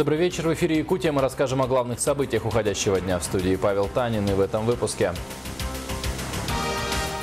Добрый вечер. В эфире Якутия. Мы расскажем о главных событиях уходящего дня в студии Павел Танин. И в этом выпуске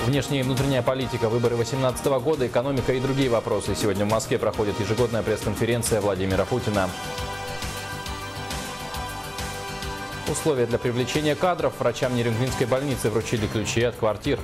Внешняя и внутренняя политика, выборы 2018 года, экономика и другие вопросы. Сегодня в Москве проходит ежегодная пресс-конференция Владимира Путина. Условия для привлечения кадров. Врачам Нерюнгринской больницы вручили ключи от квартир.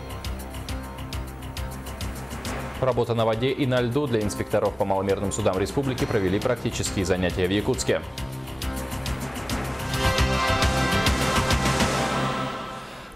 Работа на воде и на льду для инспекторов по маломерным судам республики провели практические занятия в Якутске.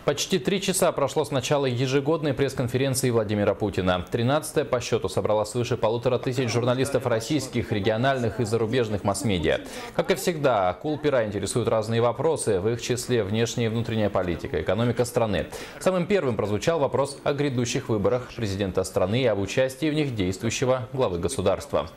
Почти три часа прошло с начала ежегодной пресс-конференции Владимира Путина. Тринадцатая по счету собрала свыше полутора тысяч журналистов российских, региональных и зарубежных масс-медиа. Как и всегда, акул пера интересуют разные вопросы, в их числе внешняя и внутренняя политика, экономика страны. Самым первым прозвучал вопрос о грядущих выборах президента страны и об участии в них действующего главы государства.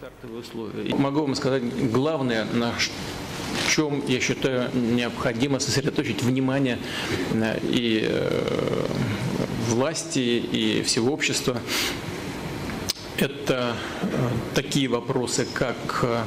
Могу вам сказать, главное, на чем, я считаю, необходимо сосредоточить внимание э, и э, власти, и всего общества. Это э, такие вопросы, как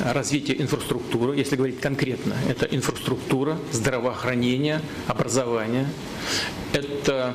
развитие инфраструктуры, если говорить конкретно, это инфраструктура, здравоохранение, образование, это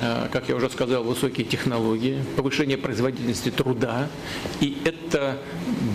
Э, как я уже сказал, высокие технологии, повышение производительности труда. И это,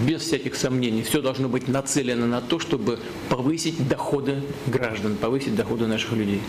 без всяких сомнений, все должно быть нацелено на то, чтобы повысить доходы граждан, повысить доходы наших людей.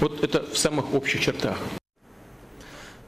Вот это в самых общих чертах.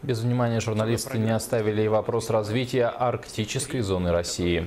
Без внимания журналисты не оставили и вопрос развития арктической зоны России.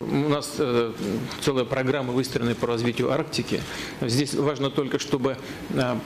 У нас э, целая программа выстроена по развитию Арктики. Здесь важно только, чтобы э,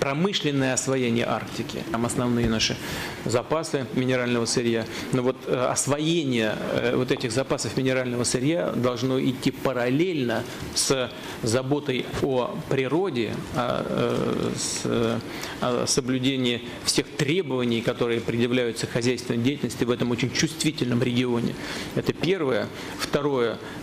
промышленное освоение Арктики, там основные наши запасы минерального сырья, но вот э, освоение э, вот этих запасов минерального сырья должно идти параллельно с заботой о природе, о, э, с, э, о соблюдении всех требований, которые предъявляются хозяйственной деятельности в этом очень чувствительном регионе. Это первое. Второе,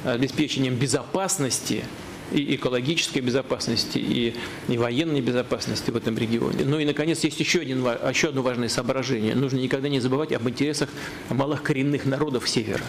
обеспечением безопасности и экологической безопасности, и, и военной безопасности в этом регионе. Ну и, наконец, есть еще, один, еще одно важное соображение. Нужно никогда не забывать об интересах малых коренных народов Севера.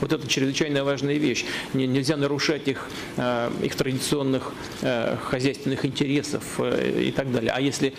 Вот это чрезвычайно важная вещь. Нельзя нарушать их, э, их традиционных э, хозяйственных интересов э, и так далее. А если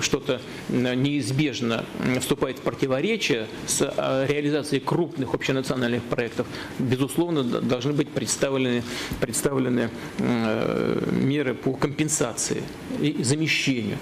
что-то неизбежно вступает в противоречие с реализацией крупных общенациональных проектов, безусловно, должны быть представлены, представлены меры по компенсации и замещению.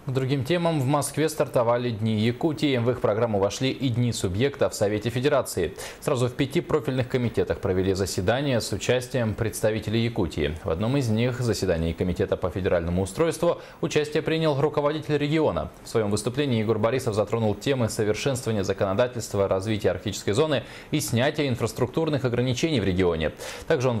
Другим темам в Москве стартовали Дни Якутии. В их программу вошли и Дни субъекта в Совете Федерации. Сразу в пяти профильных комитетах провели заседания с участием представителей Якутии. В одном из них, заседании Комитета по федеральному устройству, участие принял руководитель региона. В своем выступлении Егор Борисов затронул темы совершенствования законодательства, развития арктической зоны и снятия инфраструктурных ограничений в регионе. Также он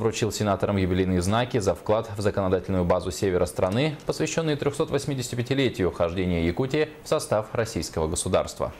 вручил сенаторам юбилейные знаки за вклад в законодательную базу севера страны, посвященные 385-летию вхождения Якутии в состав российского государства.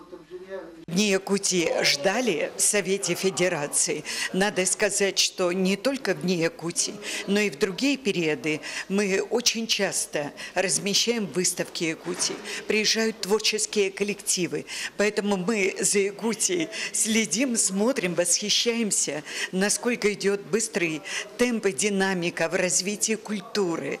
Дни Якутии ждали в Совете Федерации. Надо сказать, что не только в Дни Якутии, но и в другие периоды мы очень часто размещаем выставки Якутии. Приезжают творческие коллективы. Поэтому мы за Якутией следим, смотрим, восхищаемся, насколько идет быстрый темп и динамика в развитии культуры,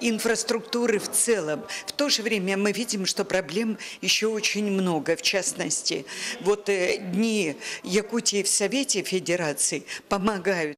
инфраструктуры в целом. В то же время мы видим, что проблем еще очень много. В частности, вот э, дни Якутии в Совете Федерации помогают.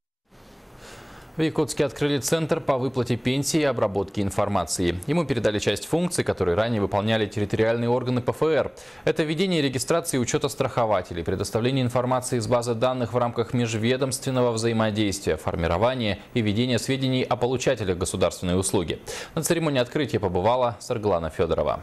В Якутске открыли центр по выплате пенсии и обработке информации. Ему передали часть функций, которые ранее выполняли территориальные органы ПФР. Это ведение регистрации и учета страхователей, предоставление информации из базы данных в рамках межведомственного взаимодействия, формирование и ведение сведений о получателях государственной услуги. На церемонии открытия побывала Сарглана Федорова.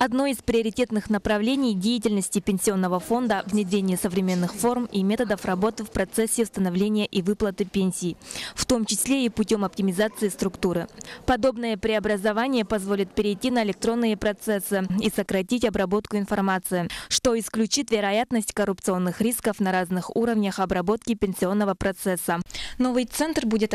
Одно из приоритетных направлений деятельности пенсионного фонда – внедрение современных форм и методов работы в процессе установления и выплаты пенсий, в том числе и путем оптимизации структуры. Подобное преобразование позволит перейти на электронные процессы и сократить обработку информации, что исключит вероятность коррупционных рисков на разных уровнях обработки пенсионного процесса. Новый центр будет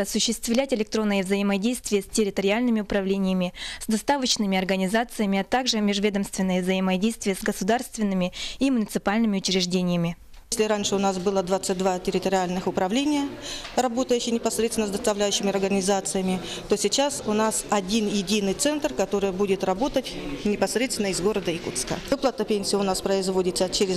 осуществлять электронное взаимодействие с территориальными управлениями, с доставочными организациями, а также между межведомственное взаимодействие с государственными и муниципальными учреждениями. Если раньше у нас было 22 территориальных управления, работающие непосредственно с доставляющими организациями, то сейчас у нас один единый центр, который будет работать непосредственно из города Якутска. Выплата пенсии у нас производится через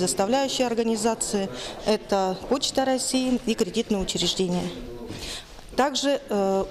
доставляющие организации. Это Почта России и кредитные учреждения. Также э,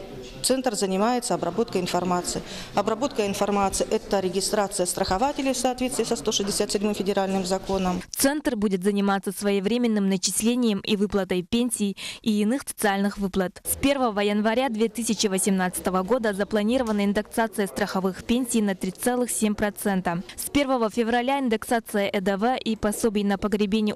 Центр занимается обработкой информации. Обработка информации – это регистрация страхователей в соответствии со 167 федеральным законом. Центр будет заниматься своевременным начислением и выплатой пенсий и иных социальных выплат. С 1 января 2018 года запланирована индексация страховых пенсий на 3,7%. С 1 февраля индексация ЭДВ и пособий на погребение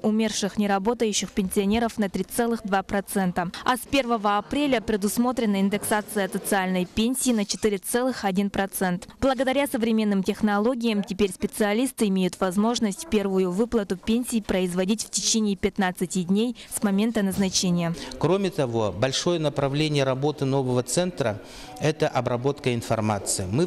умерших неработающих пенсионеров на 3,2%. А с 1 апреля предусмотрена индексация социальной пенсии на 4,1%. Благодаря современным технологиям теперь специалисты имеют возможность первую выплату пенсии производить в течение 15 дней с момента назначения. Кроме того, большое направление работы нового центра – это обработка информации. Мы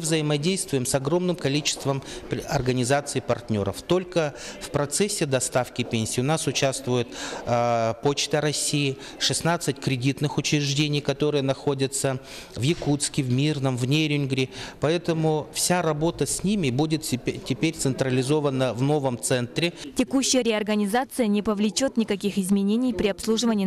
взаимодействуем с огромным количеством организаций партнеров. Только в процессе доставки пенсии у нас участвует э, Почта России, 16 кредитных учреждений, которые находятся в Якутске, в Мирном, в Нерюнгре. Поэтому вся работа с ними будет теперь централизована в новом центре. Текущая реорганизация не повлечет никаких изменений при обслуживании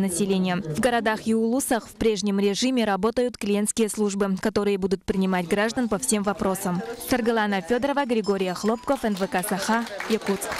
населения. В городах и улусах в прежнем режиме работают клиентские службы, которые будут принимать граждан по всем вопросам. Саргалана Федорова, Григория Хлопков, НВК «Саха», Якутск.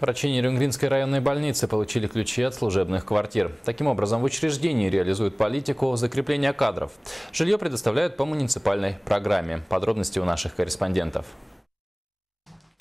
Врачи Нерюнгринской районной больницы получили ключи от служебных квартир. Таким образом, в учреждении реализуют политику закрепления кадров. Жилье предоставляют по муниципальной программе. Подробности у наших корреспондентов.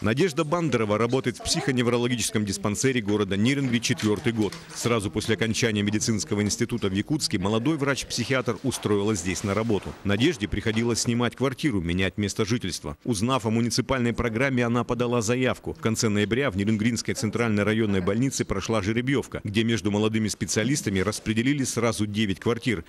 Надежда Бандерова работает в психоневрологическом диспансере города Нерюнгри четвертый год. Сразу после окончания медицинского института в Якутске молодой врач-психиатр устроилась здесь на работу. Надежде приходилось снимать квартиру, менять место жительства. Узнав о муниципальной программе, она подала заявку. В конце ноября в Нерюнгринской центральной районной больнице прошла жеребьевка, где между молодыми специалистами распределили сразу 9 квартир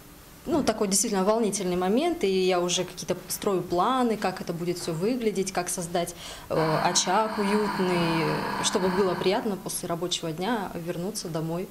ну, такой действительно волнительный момент, и я уже какие-то строю планы, как это будет все выглядеть, как создать э, очаг уютный, чтобы было приятно после рабочего дня вернуться домой.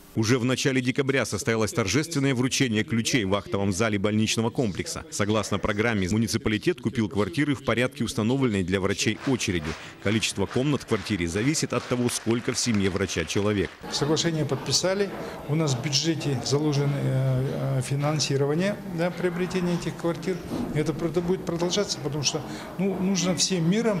Уже в начале декабря состоялось торжественное вручение ключей в вахтовом зале больничного комплекса. Согласно программе, муниципалитет купил квартиры в порядке установленной для врачей очереди. Количество комнат в квартире зависит от того, сколько в семье врача человек. Соглашение подписали. У нас в бюджете заложено э, э, финансирование да, приобретения этих квартир. Это будет продолжаться, потому что ну, нужно всем миром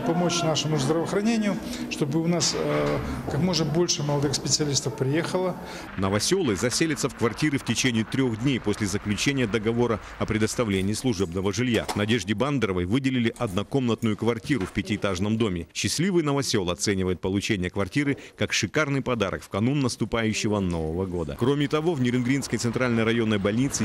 помочь нашему здравоохранению, чтобы у нас э, как можно больше молодых специалистов приехало. Новоселы заселятся в квартиры в течение трех дней после заключения договора о предоставлении служебного жилья. Надежде Бандеровой выделили однокомнатную квартиру в пятиэтажном доме. Счастливый новосел оценивает получение квартиры как шикарный подарок в канун наступающего Нового года. Кроме того, в Нерюнгринской центральной районной больнице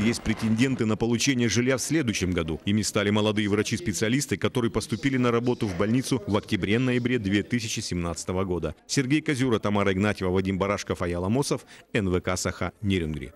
есть претенденты на получение жилья в следующем году. Ими стали молодые врачи-специалисты, которые поступили на работу в больницу в октябре-ноябре 2017 года. Сергей Козюра, Тамара Игнатьева, Вадим Барашков, Аяла Мосов, НВ. НВК «Саха» Нерюнгри.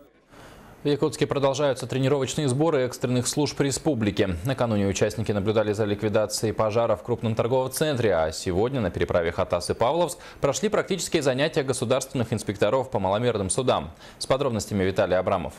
В Якутске продолжаются тренировочные сборы экстренных служб республики. Накануне участники наблюдали за ликвидацией пожара в крупном торговом центре, а сегодня на переправе Хатас и Павловск прошли практические занятия государственных инспекторов по маломерным судам. С подробностями Виталий Абрамов.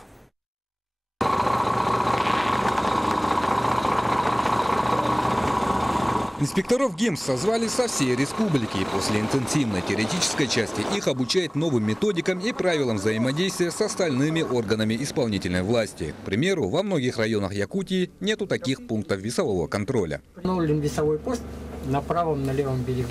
Инспекторов ГИМС созвали со всей республики. После интенсивной теоретической части их обучают новым методикам и правилам взаимодействия с остальными органами исполнительной власти. К примеру, во многих районах Якутии нету таких пунктов весового контроля. Установлен весовой пост на правом, на левом берегу.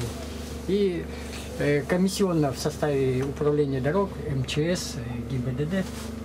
И э, комиссионно в составе управления дорог, МЧС, ГИБДД Э,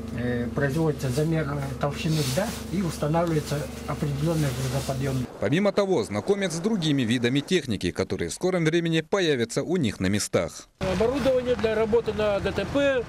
производится замер толщины льда и устанавливается определенный грузоподъем. Помимо того, знакомят с другими видами техники, которые в скором времени появятся у них на местах. Оборудование для работы на ДТП,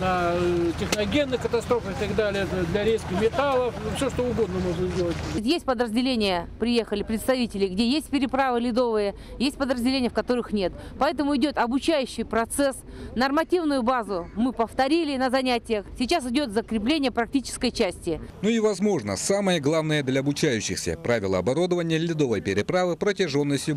на э, техногенные катастрофы и так далее, для резки металлов, ну, все что угодно можно сделать. Есть подразделения, приехали представители, где есть переправы ледовые, есть подразделения, в которых нет. Поэтому идет обучающий процесс. Нормативную базу мы повторили на занятиях. Сейчас идет закрепление практической части. Ну и, возможно, самое главное для обучающихся – правила оборудования ледовой переправы протяженностью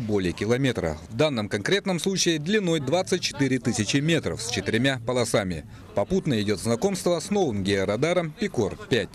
более километра. В данном конкретном случае длиной 24 тысячи метров с четырьмя полосами. Попутно идет знакомство с новым георадаром «Пикор-5».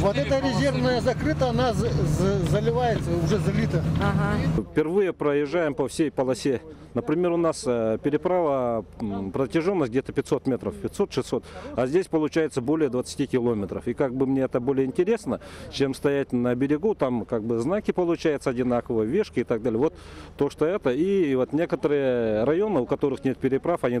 Вот эта резервная закрыта, она заливается, уже залита. Ага. Впервые проезжаем по всей полосе. Например, у нас э, переправа протяженность где-то 500 метров, 500-600, а здесь получается более 20 километров. И как бы мне это более интересно, чем стоять на берегу, там как бы знаки получаются одинаковые, вешки и так далее. Вот то, что это. И вот некоторые районы, у которых нет переправ, они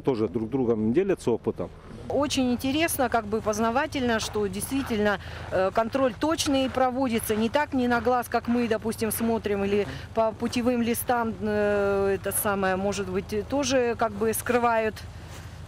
тоже друг другом делятся опытом. Очень интересно, как бы познавательно, что действительно э, контроль точный проводится, не так, не на глаз, как мы, допустим, смотрим, или по путевым листам э, это самое, может быть, тоже как бы скрывают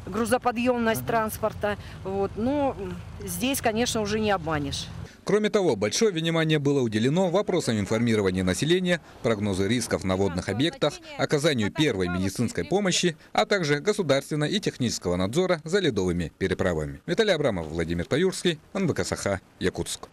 грузоподъемность транспорта. Вот. Но здесь, конечно, уже не обманешь. Кроме того, большое внимание было уделено вопросам информирования населения, прогнозу рисков на водных объектах, оказанию первой медицинской помощи, а также государственного и технического надзора за ледовыми переправами. Виталий Абрамов, Владимир Таюрский, НБК Саха, Якутск.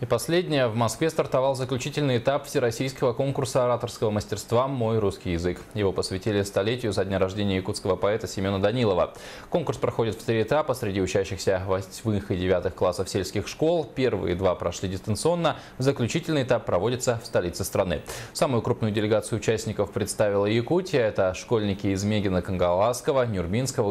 И последнее. В Москве стартовал заключительный этап всероссийского конкурса ораторского мастерства «Мой русский язык». Его посвятили столетию со дня рождения якутского поэта Семена Данилова. Конкурс проходит в три этапа среди учащихся восьмых и девятых классов сельских школ. Первые два прошли дистанционно. Заключительный этап проводится в столице страны. Самую крупную делегацию участников представила Якутия. Это школьники из Мегина, Кангаласского, Нюрминского,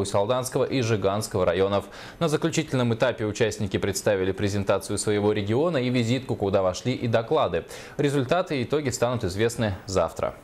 Усалданского и Жиганского районов. На заключительном этапе участники представили презентацию своего региона и визитку, куда вошли и доклады. Результаты и итоги станут известны завтра.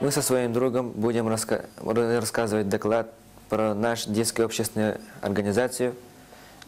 Мы со своим другом будем раска рассказывать доклад про нашу детскую общественную организацию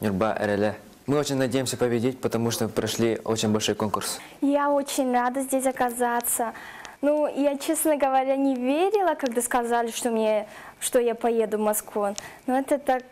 Нюрба РЛ. Мы очень надеемся победить, потому что прошли очень большой конкурс. Я очень рада здесь оказаться. Ну, я, честно говоря, не верила, когда сказали, что, мне, что я поеду в Москву. Но это так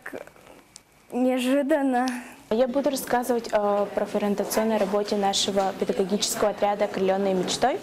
неожиданно. Я буду рассказывать э, про ориентационной работе нашего педагогического отряда «Окрыленной мечтой»,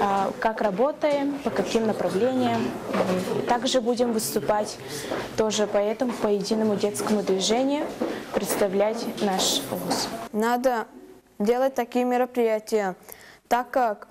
э, как работаем, по каким направлениям. Также будем выступать тоже по этому, по единому детскому движению, представлять наш вуз. Надо делать такие мероприятия, так как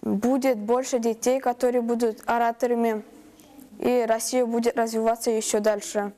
будет больше детей, которые будут ораторами, и Россия будет развиваться еще дальше.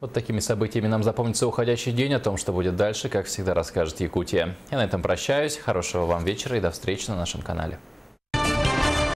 Вот такими событиями нам запомнится уходящий день. О том, что будет дальше, как всегда, расскажет Якутия. Я на этом прощаюсь. Хорошего вам вечера и до встречи на нашем канале.